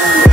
Yeah.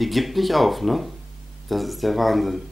Ihr gebt nicht auf, ne? Das ist der Wahnsinn.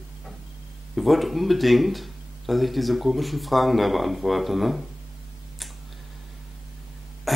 Ihr wollt unbedingt, dass ich diese komischen Fragen da beantworte, ne? Äh,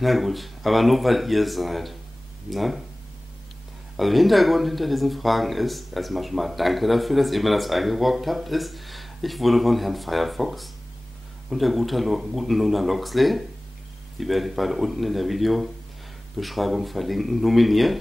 na gut, aber nur weil ihr seid. Ne? Also Hintergrund hinter diesen Fragen ist, erstmal schon mal danke dafür, dass ihr mir das eingebrockt habt, ist, ich wurde von Herrn Firefox und der guten Luna Loxley, die werde ich beide unten in der Videobeschreibung verlinken, nominiert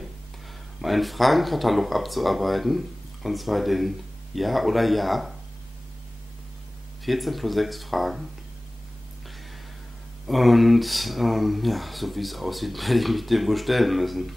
um einen Fragenkatalog abzuarbeiten, und zwar den Ja oder Ja. 14 plus 6 Fragen. Und ähm, ja, so wie es aussieht, werde ich mich dem wohl stellen müssen.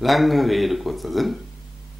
Lange Rede, kurzer Sinn.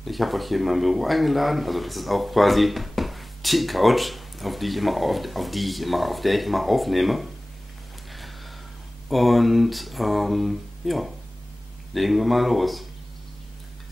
Ich habe euch hier in mein Büro eingeladen. Also das ist auch quasi die Couch, auf die ich immer auf, auf die ich immer, auf der ich immer aufnehme. Und ähm, ja, Legen wir mal los.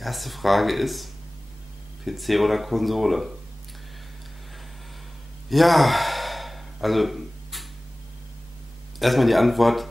Erste Frage ist, PC oder Konsole? Ja, also erstmal die Antwort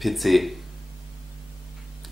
PC.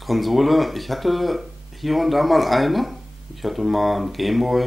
Konsole, ich hatte hier und da mal eine. Ich hatte mal einen Gameboy,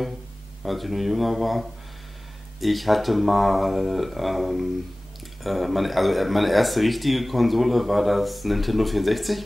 als ich nur jünger war. Ich hatte mal, ähm, äh, meine, also meine erste richtige Konsole war das Nintendo 64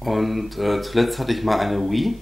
und äh, zuletzt hatte ich mal eine Wii.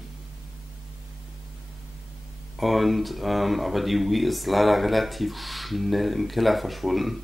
Und ähm, aber die Wii ist leider relativ schnell im Keller verschwunden.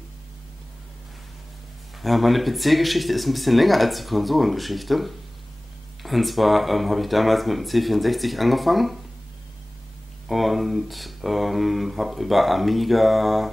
Ja, meine PC-Geschichte ist ein bisschen länger als die Konsolengeschichte. Und zwar ähm, habe ich damals mit dem C64 angefangen und ähm, habe über Amiga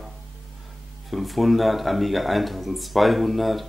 500, Amiga 1200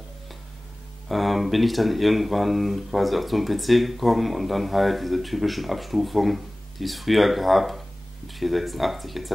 ähm, bin ich dann irgendwann quasi auch zum PC gekommen und dann halt diese typischen Abstufungen, die es früher gab, mit 486 etc.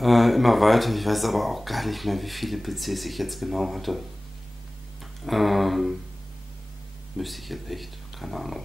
Äh, immer weiter. Ich weiß aber auch gar nicht mehr, wie viele PCs ich jetzt genau hatte. Ähm, müsste ich jetzt echt, keine Ahnung,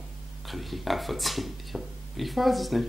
kann ich nicht nachvollziehen. Ich, hab, ich weiß es nicht.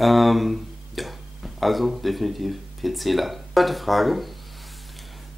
Ähm, ja, also definitiv PCler. Zweite Frage.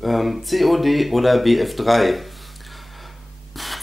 Ähm, COD oder BF3?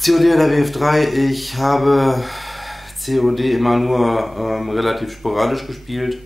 COD oder BF3, ich habe COD immer nur ähm, relativ sporadisch gespielt.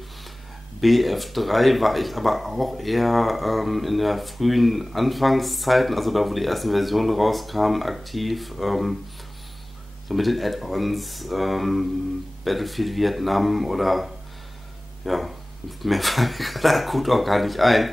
BF3 war ich aber auch eher ähm, in der frühen Anfangszeiten, also da wo die ersten Versionen rauskamen, aktiv. Ähm, so mit den Add-ons, ähm, Battlefield Vietnam oder ja, mehr fällt mir gerade akut auch gar nicht ein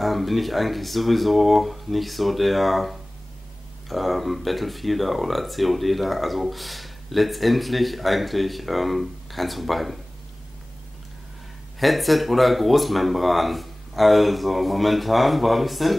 ähm, bin ich eigentlich sowieso nicht so der ähm, Battlefielder oder CODler. Also letztendlich eigentlich ähm, keins von beiden. Headset oder Großmembran? Also momentan, wo habe ich es denn?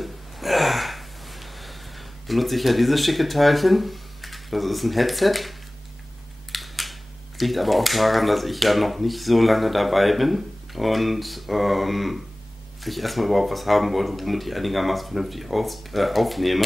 Benutze ich ja dieses schicke Teilchen. Das ist ein Headset. Liegt aber auch daran, dass ich ja noch nicht so lange dabei bin und ähm, ich erstmal überhaupt was haben wollte, womit ich einigermaßen vernünftig aus, äh, aufnehme.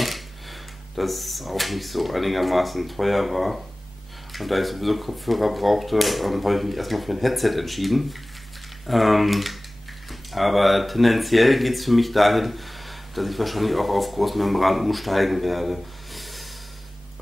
Das auch nicht so einigermaßen teuer war. Und da ich sowieso Kopfhörer brauchte, ähm, habe ich mich erstmal für ein Headset entschieden. Ähm, aber tendenziell geht es für mich dahin, dass ich wahrscheinlich auch auf Großmembran umsteigen werde.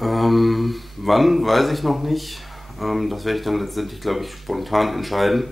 Ähm, wann, weiß ich noch nicht. Ähm, das werde ich dann letztendlich, glaube ich, spontan entscheiden.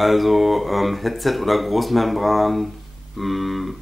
Also ähm, Headset oder Großmembran. Mh, hm,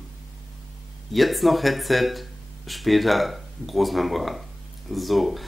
jetzt noch Headset, später Großmembran. So,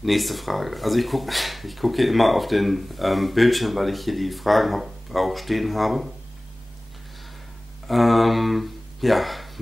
nächste Frage. Also ich gucke ich guck hier immer auf den ähm, Bildschirm, weil ich hier die Fragen hab, auch stehen habe. Ähm, ja.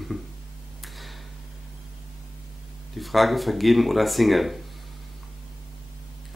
Die Frage vergeben oder Single.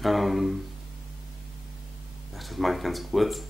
Ähm, ach, das mache ich ganz kurz.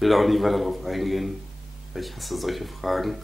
Will auch nie weiter darauf eingehen, weil ich hasse solche Fragen.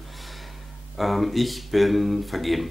Ähm, ich bin vergeben.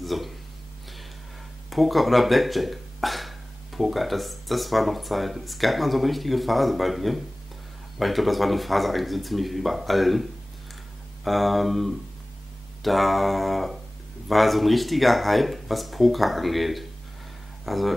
So. Poker oder Blackjack? Poker, das, das war noch Zeit. Es gab mal so eine richtige Phase bei mir. Aber ich glaube, das war eine Phase eigentlich so ziemlich wie bei allen. Ähm, da war so ein richtiger Hype, was Poker angeht. Also,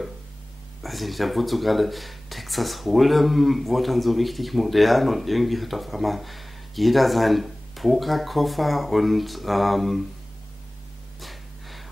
weiß ich nicht, da wurde so gerade Texas Hold'em wurde dann so richtig modern und irgendwie hat auf einmal jeder seinen Pokerkoffer und ähm,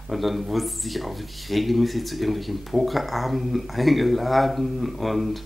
und dann wurde sich auch wirklich regelmäßig zu irgendwelchen Pokerabenden eingeladen und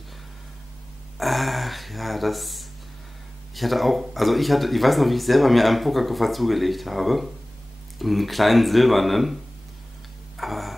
ach ja, das ich hatte auch, also ich hatte, ich weiß noch, wie ich selber mir einen Pokerkoffer zugelegt habe, einen kleinen silbernen, aber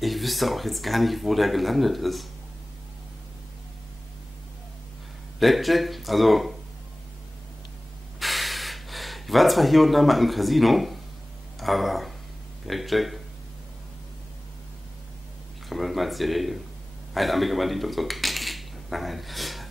ich wüsste auch jetzt gar nicht, wo der gelandet ist. Blackjack, also ich war zwar hier und da mal im Casino, aber Blackjack, ich kann mal jetzt die Regel. Einarmiger Bandit und so. Nein.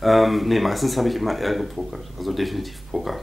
Ähm, ne, meistens habe ich immer eher gepokert. Also definitiv Poker.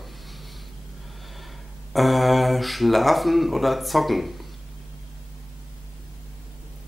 Äh, schlafen oder zocken?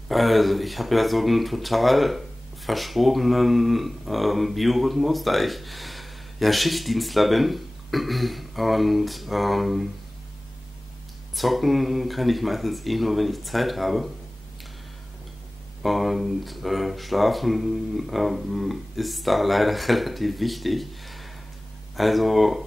Also, ich habe ja so einen total verschrobenen ähm, Biorhythmus, da ich ja Schichtdienstler bin. Und ähm, zocken kann ich meistens eh nur, wenn ich Zeit habe. Und äh, Schlafen ähm, ist da leider relativ wichtig. Also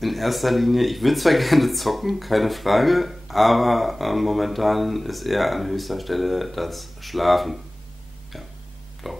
in erster Linie, ich würde zwar gerne zocken, keine Frage, aber äh, momentan ist eher an höchster Stelle das Schlafen. Ja, doch.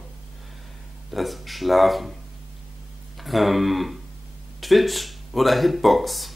Das Schlafen. Ähm, Twitch oder Hitbox?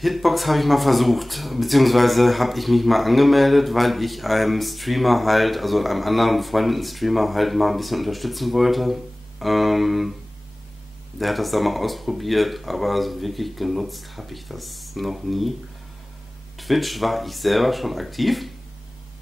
Hitbox habe ich mal versucht, beziehungsweise habe ich mich mal angemeldet, weil ich einem Streamer halt, also einem anderen befreundeten Streamer halt mal ein bisschen unterstützen wollte. Ähm, der hat das da mal ausprobiert, aber so wirklich genutzt habe ich das noch nie. Twitch war ich selber schon aktiv.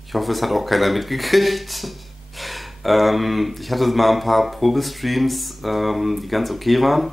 Ich hoffe, es hat auch keiner mitgekriegt. ähm, ich hatte mal ein paar Probestreams, ähm, die ganz okay waren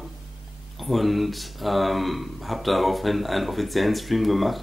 und ähm, habe daraufhin einen offiziellen Stream gemacht.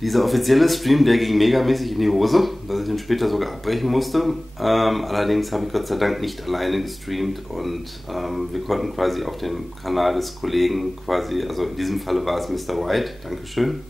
Dieser offizielle Stream, der ging megamäßig in die Hose, dass ich den später sogar abbrechen musste. Ähm, allerdings habe ich Gott sei Dank nicht alleine gestreamt und ähm, wir konnten quasi auf dem Kanal des Kollegen quasi, also in diesem Falle war es Mr. White, Dankeschön,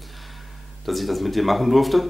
dass ich das mit dir machen durfte.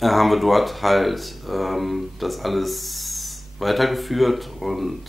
Äh, haben wir dort halt ähm, das alles weitergeführt und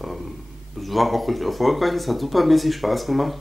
ähm, es war auch recht erfolgreich, es hat supermäßig Spaß gemacht.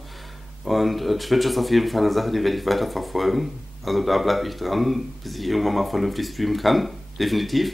Und äh, Twitch ist auf jeden Fall eine Sache, die werde ich weiter verfolgen. Also da bleibe ich dran, bis ich irgendwann mal vernünftig streamen kann. Definitiv.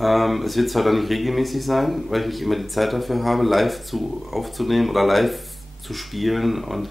Ähm, es wird zwar dann nicht regelmäßig sein, weil ich nicht immer die Zeit dafür habe, live zu, aufzunehmen oder live zu spielen. Und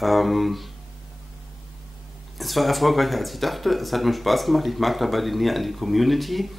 ähm, es war erfolgreicher als ich dachte. Es hat mir Spaß gemacht. Ich mag dabei die Nähe an die Community.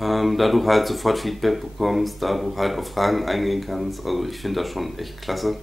Ähm, da du halt sofort Feedback bekommst, da du halt auf Fragen eingehen kannst. Also ich finde das schon echt klasse.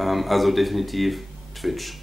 Ähm, also definitiv Twitch.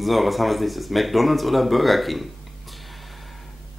so, was haben wir als nächstes? McDonald's oder Burger King?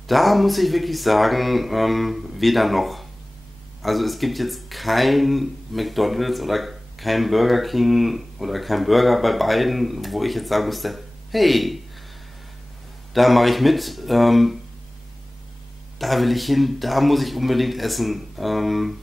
Da muss ich wirklich sagen, ähm, weder noch. Also es gibt jetzt kein McDonald's oder kein Burger King oder kein Burger bei beiden, wo ich jetzt sagen müsste, hey, da mache ich mit. Ähm, da will ich hin, da muss ich unbedingt essen. Ähm,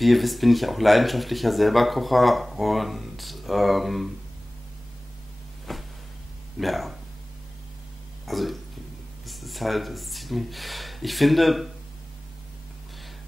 wie ihr wisst, bin ich auch leidenschaftlicher selber Kocher und ähm, ja, also es ist halt, es zieht mich. Ich finde,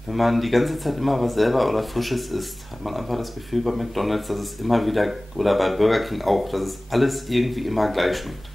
wenn man die ganze Zeit immer was selber oder Frisches isst, hat man einfach das Gefühl bei McDonalds, dass es immer wieder, oder bei Burger King auch, dass es alles irgendwie immer gleich schmeckt.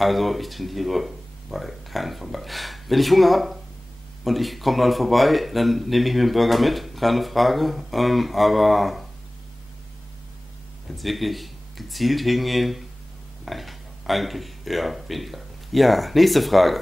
Also ich tendiere bei keinem von beiden. Wenn ich Hunger habe und ich komme dann vorbei, dann nehme ich mir einen Burger mit, keine Frage. Ähm, aber jetzt wirklich gezielt hingehen, nein, eigentlich eher weniger. Ja, nächste Frage.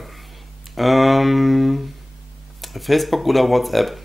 Ähm, Facebook oder WhatsApp?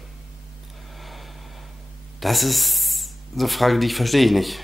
Das ist eine Frage, die ich verstehe ich nicht.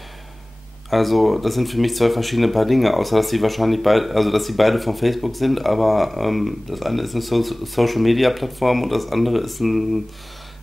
Also das sind für mich zwei verschiedene Paar Dinge, außer dass sie wahrscheinlich beide, also dass sie beide von Facebook sind, aber ähm, das eine ist eine so Social Media Plattform und das andere ist ein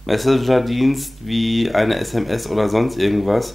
Messenger-Dienst wie eine SMS oder sonst irgendwas.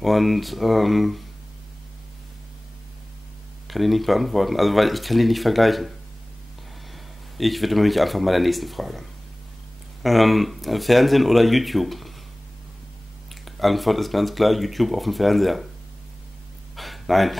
Und ähm, kann ich nicht beantworten, also weil ich kann die nicht vergleichen. Ich widme mich einfach mal der nächsten Frage. Ähm, Fernsehen oder YouTube? Antwort ist ganz klar, YouTube auf dem Fernseher. Nein.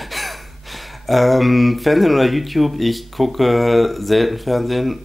ähm, Fernsehen oder YouTube? Ich gucke selten Fernsehen.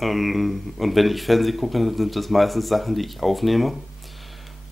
Ähm, und wenn ich Fernsehen gucke, sind das meistens Sachen, die ich aufnehme.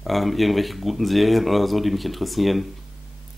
Ähm, irgendwelche guten Serien oder so, die mich interessieren.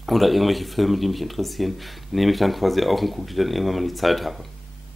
Oder irgendwelche Filme, die mich interessieren. Die nehme ich dann quasi auf und gucke die dann irgendwann, wenn ich Zeit habe.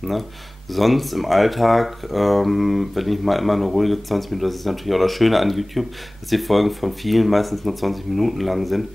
Ne? Sonst im Alltag, ähm, wenn ich mal immer eine ruhige 20 Minuten, das ist natürlich auch das Schöne an YouTube, dass die Folgen von vielen meistens nur 20 Minuten lang sind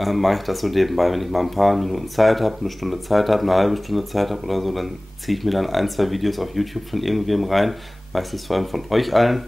äh, mache ich das so nebenbei. Wenn ich mal ein paar Minuten Zeit habe, eine Stunde Zeit habe, eine halbe Stunde Zeit habe oder so, dann ziehe ich mir dann ein, zwei Videos auf YouTube von irgendwem rein. Meistens vor allem von euch allen,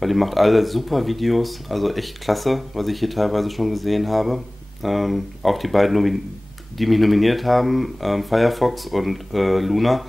weil ihr macht alle super Videos, also echt klasse, was ich hier teilweise schon gesehen habe. Ähm, auch die beiden, die mich nominiert haben, ähm, Firefox und äh, Luna.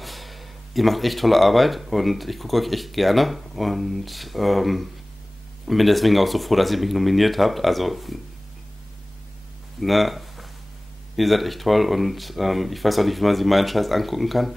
Ihr macht echt tolle Arbeit und ich gucke euch echt gerne und ähm, bin deswegen auch so froh, dass ihr mich nominiert habt. Also ne, ihr seid echt toll und ähm, ich weiß auch nicht, wie man sich meinen Scheiß angucken kann.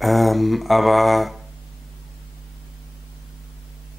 Ähm, aber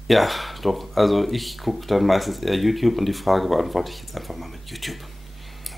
ja, doch, also ich gucke dann meistens eher YouTube und die Frage beantworte ich jetzt einfach mal mit YouTube.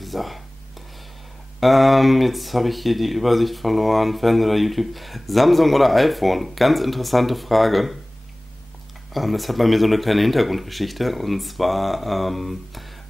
So. Ähm, jetzt habe ich hier die Übersicht verloren. Fernsehen oder YouTube. Samsung oder iPhone? Ganz interessante Frage. Ähm, das hat bei mir so eine kleine Hintergrundgeschichte. Und zwar ähm,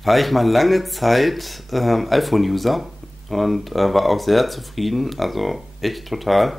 war ich mal lange Zeit ähm, iPhone-User und äh, war auch sehr zufrieden, also echt total.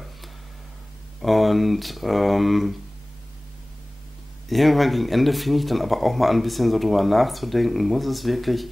Und ähm, irgendwann gegen Ende fing ich dann aber auch mal an, ein bisschen so drüber nachzudenken, muss es wirklich,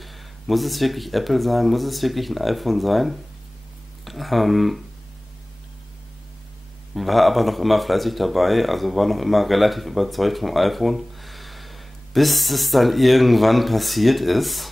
muss es wirklich Apple sein, muss es wirklich ein iPhone sein? Ähm, war aber noch immer fleißig dabei, also war noch immer relativ überzeugt vom iPhone bis es dann irgendwann passiert ist,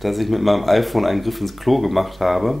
dass ich mit meinem iPhone einen Griff ins Klo gemacht habe.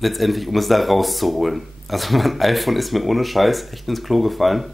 Letztendlich, um es da rauszuholen. Also mein iPhone ist mir ohne Scheiß echt ins Klo gefallen.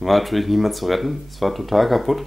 War natürlich nie mehr zu retten. Es war total kaputt.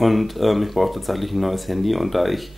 Und ähm, ich brauchte zeitlich ein neues Handy. Und da ich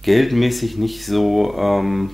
geldmäßig nicht so, ähm,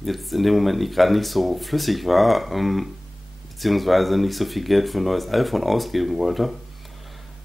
jetzt in dem Moment gerade nicht so flüssig war, ähm, beziehungsweise nicht so viel Geld für ein neues iPhone ausgeben wollte,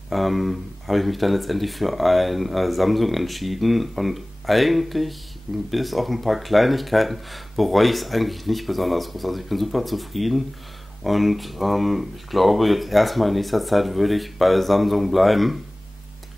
ähm, habe ich mich dann letztendlich für ein äh, Samsung entschieden und eigentlich bis auf ein paar Kleinigkeiten bereue ich es eigentlich nicht besonders groß. Also ich bin super zufrieden und ähm, ich glaube jetzt erstmal in nächster Zeit würde ich bei Samsung bleiben.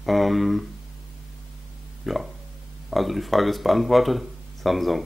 Ähm, ja, also die Frage ist beantwortet. Samsung.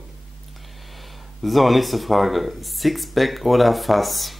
So, nächste Frage. Sixpack oder Fass?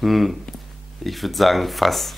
Hm, ich würde sagen Fass.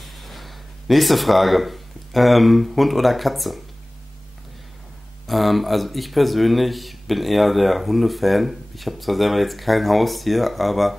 Nächste Frage. Ähm, Hund oder Katze? Ähm, also ich persönlich bin eher der Hundefan. Ich habe zwar selber jetzt kein Haustier, aber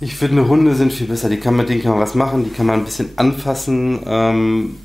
ich finde Hunde sind viel besser. Die kann, mit denen kann man was machen, die kann man ein bisschen anfassen, ähm,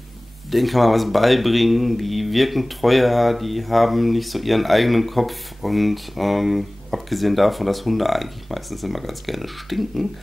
denen kann man was beibringen, die wirken treuer, die haben nicht so ihren eigenen Kopf und ähm, abgesehen davon, dass Hunde eigentlich meistens immer ganz gerne stinken,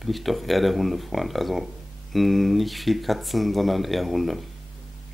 bin ich doch eher der Hundefreund. Also nicht viel Katzen, sondern eher Hunde.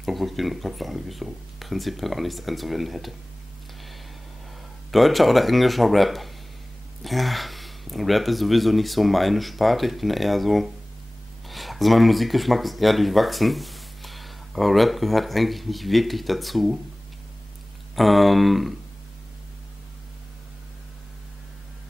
Obwohl ich den Katzen eigentlich so prinzipiell auch nichts einzuwenden hätte. Deutscher oder englischer Rap? Ja, Rap ist sowieso nicht so meine Sparte. Ich bin eher so. Also mein Musikgeschmack ist eher durchwachsen. Aber Rap gehört eigentlich nicht wirklich dazu. Ähm,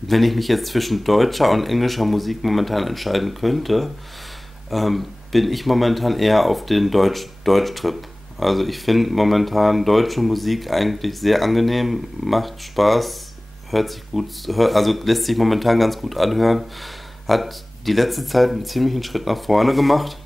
wenn ich mich jetzt zwischen deutscher und englischer Musik momentan entscheiden könnte, ähm, bin ich momentan eher auf den Deutsch, Deutsch-Trip. Also ich finde momentan deutsche Musik eigentlich sehr angenehm, macht Spaß, hört sich gut, also lässt sich momentan ganz gut anhören, hat die letzte Zeit einen ziemlichen Schritt nach vorne gemacht.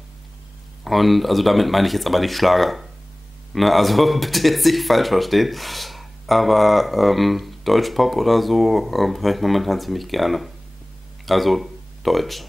Und also damit meine ich jetzt aber nicht Schlager. Ne, also bitte jetzt nicht falsch verstehen. Aber ähm, Deutschpop oder so ähm, höre ich momentan ziemlich gerne. Also Deutsch.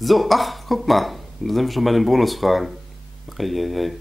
So, ach, guck mal. Da sind wir schon bei den Bonusfragen. Eieiei.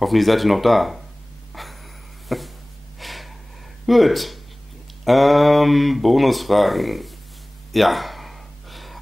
Hoffentlich seid ihr noch da. Gut. Ähm, Bonusfragen. Ja.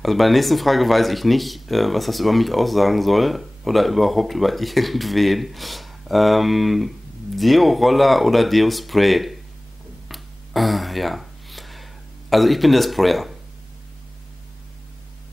Also bei der nächsten Frage weiß ich nicht, äh, was das über mich aussagen soll oder überhaupt über irgendwen. Ähm, Deo-Roller oder Deo-Spray? Ah, ja. Also ich bin der Sprayer.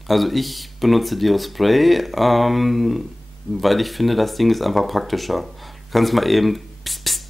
Also ich benutze Deo-Spray, ähm, weil ich finde, das Ding ist einfach praktischer. Du kannst mal eben pss, pss,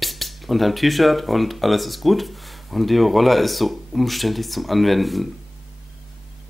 pss, unter dem T-Shirt und alles ist gut. Und Deo-Roller ist so umständlich zum Anwenden.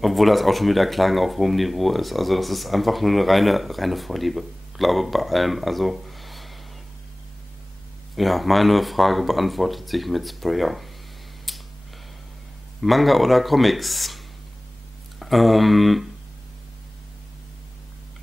Obwohl das auch schon wieder Klagen auf hohem Niveau ist. Also das ist einfach nur eine reine, reine Vorliebe. Ich glaube bei allem. Also ja, meine Frage beantwortet sich mit Sprayer. Manga oder Comics? Ähm,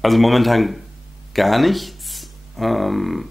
also momentan gar nichts. Ähm,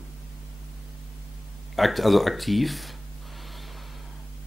akt, also aktiv.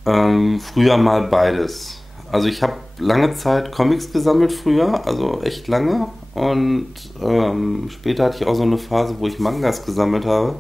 Ähm, früher mal beides. Also ich habe lange Zeit Comics gesammelt früher, also echt lange. Und ähm, später hatte ich auch so eine Phase, wo ich Mangas gesammelt habe.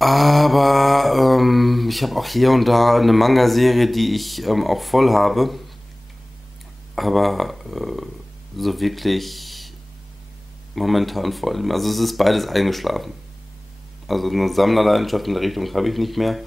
Aber ähm, ich habe auch hier und da eine Manga-Serie, die ich ähm, auch voll habe. Aber äh, so wirklich momentan vor allem. Also es ist beides eingeschlafen. Also eine Sammlerleidenschaft in der Richtung habe ich nicht mehr.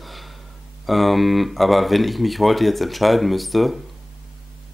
Ähm, aber wenn ich mich heute jetzt entscheiden müsste,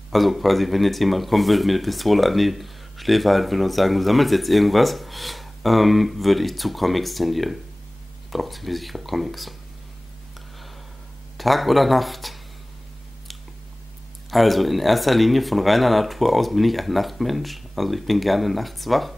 also quasi wenn jetzt jemand kommen würde, mit der Pistole an die Schläfe halten würde und sagen, du sammelst jetzt irgendwas, ähm, würde ich zu Comics tendieren doch ziemlich sicher Comics. Tag oder Nacht? Also in erster Linie von reiner Natur aus bin ich ein Nachtmensch. Also ich bin gerne nachts wach,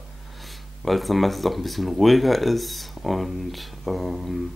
weil es dann meistens auch ein bisschen ruhiger ist und ähm,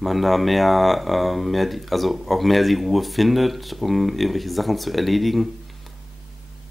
man da mehr, äh, mehr die, also auch mehr die Ruhe findet, um irgendwelche Sachen zu erledigen.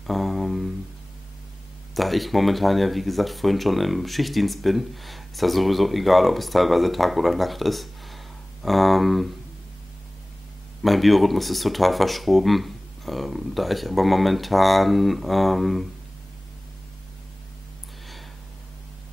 Ähm, da ich momentan ja, wie gesagt, vorhin schon im Schichtdienst bin, ist das sowieso egal, ob es teilweise Tag oder Nacht ist. Ähm, mein Biorhythmus ist total verschoben, ähm, da ich aber momentan ähm,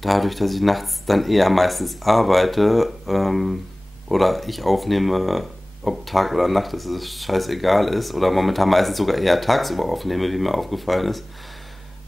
dadurch, dass ich nachts dann eher meistens arbeite ähm, oder ich aufnehme, ob Tag oder Nacht ist, ist es scheißegal ist, oder momentan meistens sogar eher tagsüber aufnehme, wie mir aufgefallen ist,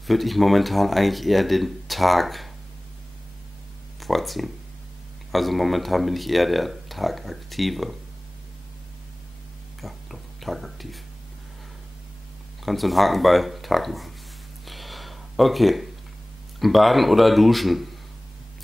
würde ich momentan eigentlich eher den Tag vorziehen. Also momentan bin ich eher der Tagaktive. Ja, doch, tagaktiv. Kannst du einen Haken bei Tag machen. Okay. Baden oder duschen?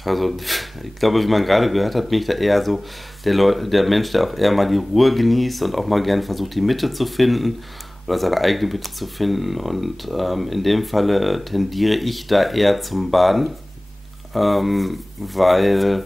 Also, ich glaube, wie man gerade gehört hat, bin ich da eher so der, Leu der Mensch, der auch eher mal die Ruhe genießt und auch mal gerne versucht, die Mitte zu finden oder seine eigene Mitte zu finden. Und ähm, in dem Falle tendiere ich da eher zum Baden ähm, weil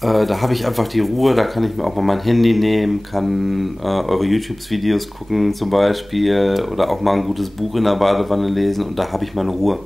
äh, da habe ich einfach die Ruhe, da kann ich mir auch mal mein Handy nehmen, kann äh, eure YouTube-Videos gucken zum Beispiel oder auch mal ein gutes Buch in der Badewanne lesen und da habe ich meine Ruhe.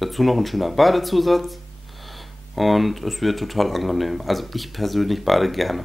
Dazu noch ein schöner Badezusatz und es wird total angenehm. Also ich persönlich bade gerne.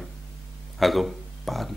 Also baden.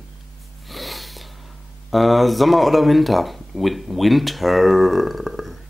Äh, Sommer oder Winter? Win Winter.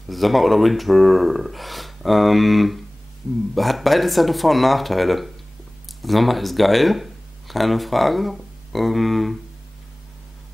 Sommer oder Winter. Ähm, hat beides seine Vor- und Nachteile. Sommer ist geil, keine Frage. Ähm,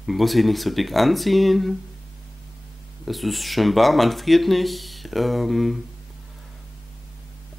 muss sich nicht so dick anziehen. Es ist schön warm, man friert nicht. Ähm,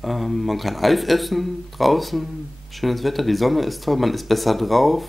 Ähm, man kann Eis essen draußen, schönes Wetter, die Sonne ist toll, man ist besser drauf.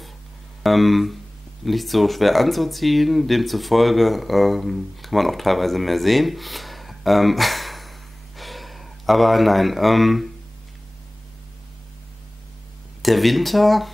Ähm, nicht so schwer anzuziehen, demzufolge ähm, kann man auch teilweise mehr sehen. Ähm, aber nein, ähm, der Winter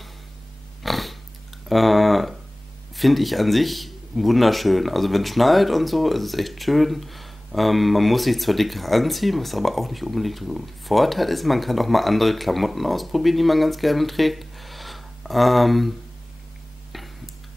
äh, finde ich an sich wunderschön. Also wenn es schneit und so, ist es echt schön. Ähm, man muss sich zwar dicker anziehen, was aber auch nicht unbedingt ein Vorteil ist. Man kann auch mal andere Klamotten ausprobieren, die man ganz gerne trägt. Ähm,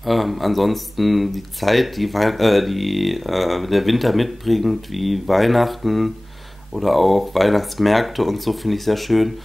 ähm, ansonsten die Zeit, die, äh, die äh, der Winter mitbringt, wie Weihnachten oder auch Weihnachtsmärkte und so, finde ich sehr schön.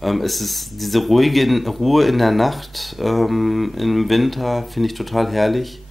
Ähm, es ist diese ruhige Ruhe in der Nacht ähm, im Winter, finde ich total herrlich.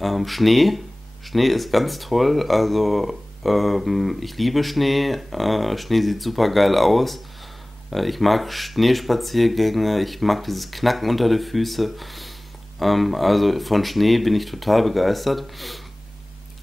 Ähm, Schnee, Schnee ist ganz toll. Also ähm, ich liebe Schnee. Äh, Schnee sieht super geil aus. Äh, ich mag Schneespaziergänge. Ich mag dieses Knacken unter den Füßen. Ähm, also von Schnee bin ich total begeistert.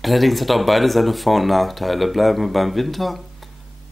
Allerdings hat auch beide seine Vor- und Nachteile. Bleiben wir beim Winter.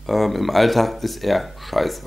Ähm, Im Alltag ist er scheiße.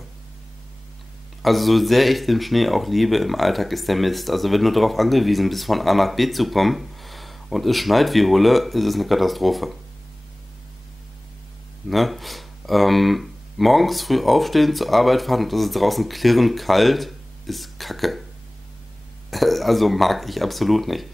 Also so sehr ich den Schnee auch liebe, im Alltag ist der Mist. Also wenn du darauf angewiesen bist, von A nach B zu kommen und es schneit wie Hulle, ist es eine Katastrophe. Ne? Ähm, morgens früh aufstehen, zur Arbeit fahren und es ist draußen klirrend kalt, ist Kacke. also mag ich absolut nicht.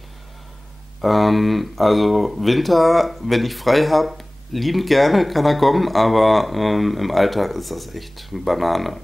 Ähm, also Winter, wenn ich frei habe, liebend gerne kann er kommen, aber ähm, im Alltag ist das echt Banane.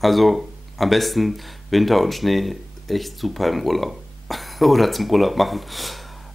Also am besten Winter und Schnee echt super im Urlaub oder zum Urlaub machen.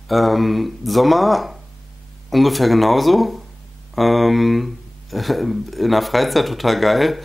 Ähm, Sommer ungefähr genauso. Ähm, in der Freizeit total geil.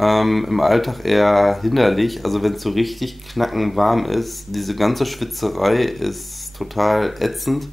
Ähm, Im Alltag eher hinderlich. Also wenn es so richtig knacken warm ist, diese ganze Schwitzerei ist total ätzend.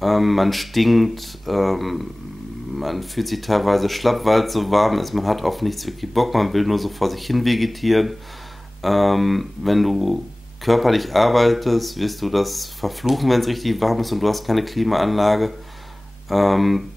Ähm, man stinkt, ähm, man fühlt sich teilweise schlapp, weil es so warm ist. Man hat auf nichts wirklich Bock, man will nur so vor sich hin vegetieren. Ähm, wenn du körperlich arbeitest, wirst du das verfluchen, wenn es richtig warm ist und du hast keine Klimaanlage, ähm,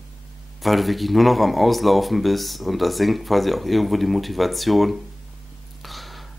weil du wirklich nur noch am Auslaufen bist und das senkt quasi auch irgendwo die Motivation.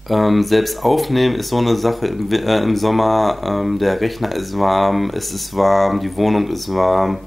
Ähm, selbst aufnehmen ist so eine Sache im, äh, im Sommer. Ähm, der Rechner ist warm, es ist warm, die Wohnung ist warm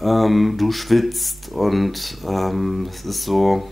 ähm, du schwitzt und ähm, es ist so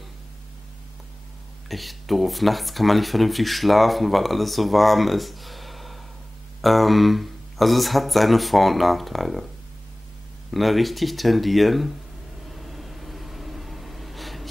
echt doof. Nachts kann man nicht vernünftig schlafen, weil alles so warm ist. Ähm, also es hat seine Vor- und Nachteile. Ne, richtig tendieren.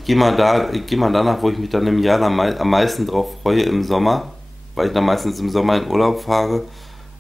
Ich gehe mal, da, geh mal danach, wo ich mich dann im Jahr am meisten drauf freue, im Sommer, weil ich dann meistens im Sommer in Urlaub fahre,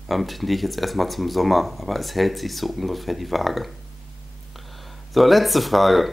ähm, tendiere ich jetzt erstmal zum Sommer. Aber es hält sich so ungefähr die Waage. So, letzte Frage.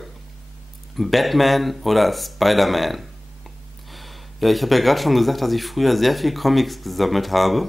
Batman oder Spider-Man? Ja, ich habe ja gerade schon gesagt, dass ich früher sehr viel Comics gesammelt habe.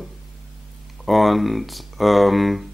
Und ähm,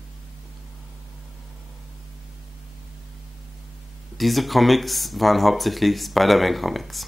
diese Comics waren hauptsächlich Spider-Man-Comics.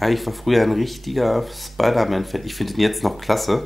Ja, ich war früher ein richtiger Spider-Man-Fan. Ich finde ihn jetzt noch klasse.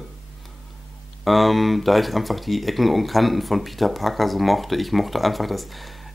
Ähm, da ich einfach die Ecken und Kanten von Peter Parker so mochte. Ich mochte einfach das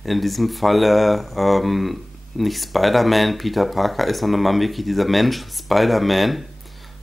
in diesem Falle ähm, nicht Spider-Man Peter Parker ist, sondern man wirklich dieser Mensch Spider-Man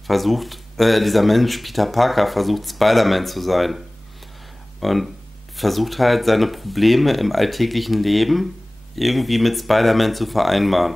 versucht, äh, dieser Mensch Peter Parker versucht Spider-Man zu sein. Und versucht halt seine Probleme im alltäglichen Leben irgendwie mit Spider-Man zu vereinbaren.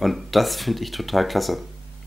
Und das finde ich total klasse.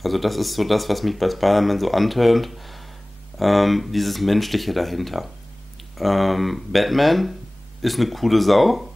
Also das ist so das, was mich bei Spider-Man so antönt, ähm, dieses Menschliche dahinter. Ähm, Batman ist eine coole Sau,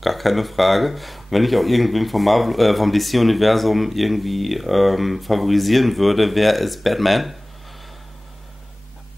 gar keine Frage. Und wenn ich auch irgendwen vom, äh, vom DC-Universum irgendwie ähm, favorisieren würde, wäre es Batman.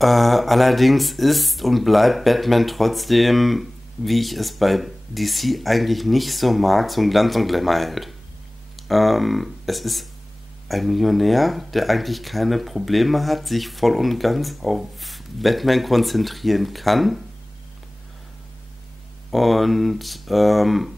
Äh, allerdings ist und bleibt Batman trotzdem, wie ich es bei DC eigentlich nicht so mag, so ein Glanz und Glamour hält. Ähm, es ist ein Millionär, der eigentlich keine Probleme hat, sich voll und ganz auf Batman konzentrieren kann und ähm,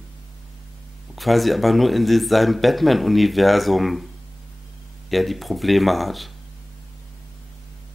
quasi aber nur in seinem Batman-Universum er die Probleme hat.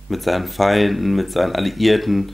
Mit seinen Feinden, mit seinen Alliierten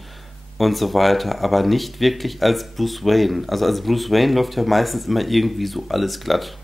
und so weiter, aber nicht wirklich als Bruce Wayne. Also als Bruce Wayne läuft ja meistens immer irgendwie so alles glatt.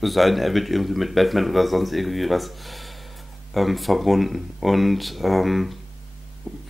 Es sei denn, er wird irgendwie mit Batman oder sonst irgendwie was ähm, verbunden. Und ähm,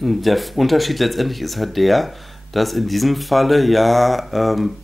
der Unterschied letztendlich ist halt der, dass in diesem Falle ja ähm,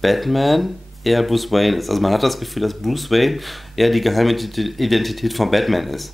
Batman eher Bruce Wayne ist. Also man hat das Gefühl, dass Bruce Wayne eher die geheime Identität von Batman ist.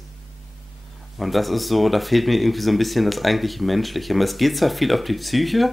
Und das ist so, da fehlt mir irgendwie so ein bisschen das eigentliche Menschliche. Es geht zwar viel auf die Psyche,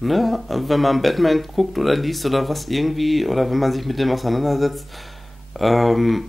ne? wenn man Batman guckt oder liest oder was irgendwie, oder wenn man sich mit dem auseinandersetzt. Ähm,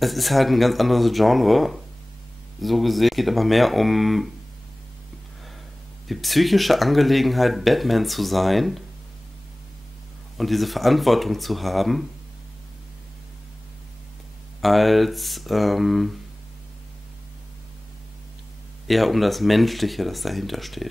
es ist halt ein ganz anderes Genre. So gesehen geht aber mehr um die psychische Angelegenheit, Batman zu sein und diese Verantwortung zu haben, als ähm, eher um das Menschliche, das dahinter steht.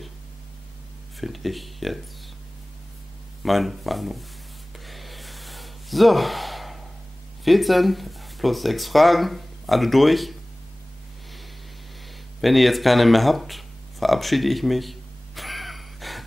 Finde ich jetzt meine Meinung. So, 14 plus 6 Fragen, alle durch. Wenn ihr jetzt keine mehr habt, verabschiede ich mich.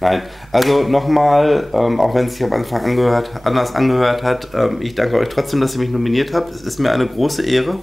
Nein, also nochmal, ähm, auch wenn es sich am Anfang angehört, anders angehört hat, ähm, ich danke euch trotzdem, dass ihr mich nominiert habt. Es ist mir eine große Ehre,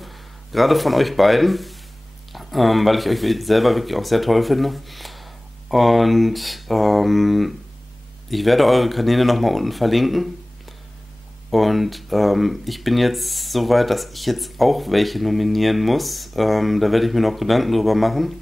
gerade von euch beiden, ähm, weil ich euch selber wirklich auch sehr toll finde. Und ähm, ich werde eure Kanäle nochmal unten verlinken. Und ähm, ich bin jetzt so weit, dass ich jetzt auch welche nominieren muss. Ähm, da werde ich mir noch Gedanken drüber machen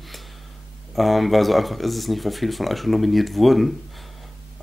ähm, weil so einfach ist es nicht, weil viele von euch schon nominiert wurden.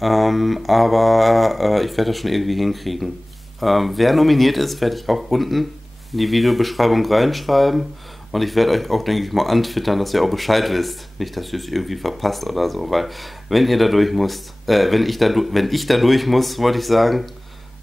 Ähm, aber äh, ich werde das schon irgendwie hinkriegen. Ähm, wer nominiert ist, werde ich auch unten in die Videobeschreibung reinschreiben. Und ich werde euch auch, denke ich mal, antwittern, dass ihr auch Bescheid wisst. Nicht, dass ihr es irgendwie verpasst oder so. Weil wenn ihr da durch müsst, äh, wenn ich da, wenn ich da durch muss, wollte ich sagen,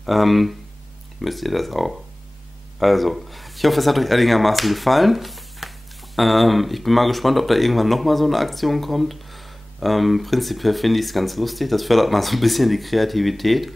ähm, müsst ihr das auch. Also, ich hoffe, es hat euch einigermaßen gefallen. Ähm, ich bin mal gespannt, ob da irgendwann nochmal so eine Aktion kommt. Ähm, prinzipiell finde ich es ganz lustig. Das fördert mal so ein bisschen die Kreativität.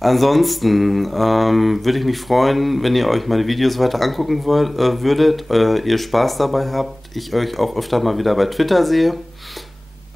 Ansonsten ähm, würde ich mich freuen, wenn ihr euch meine Videos weiter angucken wollt, äh, würdet, äh, ihr Spaß dabei habt, ich euch auch öfter mal wieder bei Twitter sehe.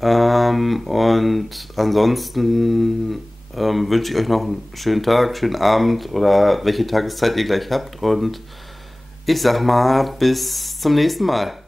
Ähm, und ansonsten ähm, wünsche ich euch noch einen schönen Tag, schönen Abend oder welche Tageszeit ihr gleich habt und ich sag mal, bis zum nächsten Mal.